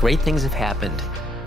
Great things have happened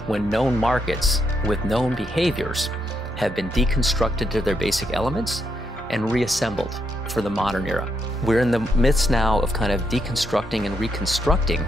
when known markets with known behaviors have been deconstructed to their basic elements and reassembled for the modern era. We're in the midst now of kind of deconstructing and reconstructing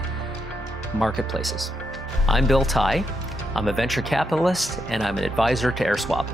marketplaces. I'm Bill Tai. I'm a venture capitalist and I'm an advisor to AirSwap.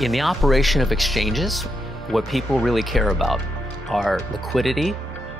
In the operation of exchanges, what people really care about are liquidity,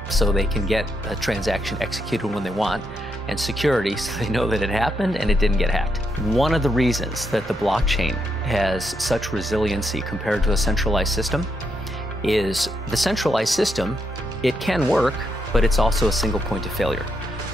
so they can get a transaction executed when they want, and security, so they know that it happened and it didn't get hacked. One of the reasons that the blockchain has such resiliency compared to a centralized system is the centralized system, it can work, but it's also a single point of failure.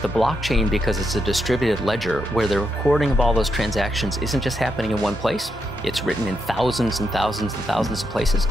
The blockchain, because it's a distributed ledger where the recording of all those transactions isn't just happening in one place, it's written in thousands and thousands and thousands of places,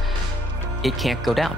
it can't go down.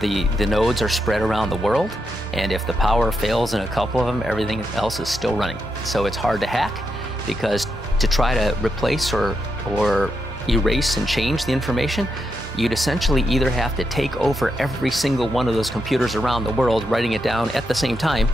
The, the nodes are spread around the world, and if the power fails in a couple of them, everything else is still running. So it's hard to hack because to try to replace or, or erase and change the information, you'd essentially either have to take over every single one of those computers around the world, writing it down at the same time,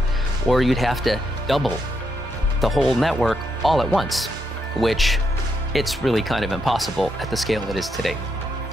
or you'd have to double the whole network all at once, which it's really kind of impossible at the scale it is today.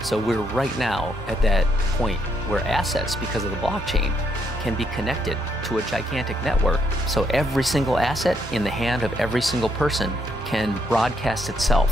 So we're right now at that point where assets, because of the blockchain, can be connected to a gigantic network. So every single asset in the hand of every single person can broadcast itself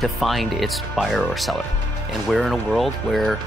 to find its buyer or seller. And we're in a world where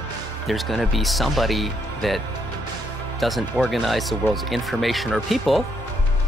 there's going to be somebody that doesn't organize the world's information or people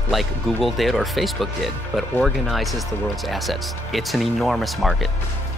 like Google did or Facebook did, but organizes the world's assets. It's an enormous market.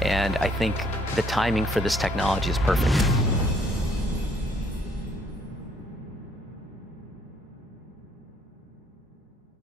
And I think the timing for this technology is perfect.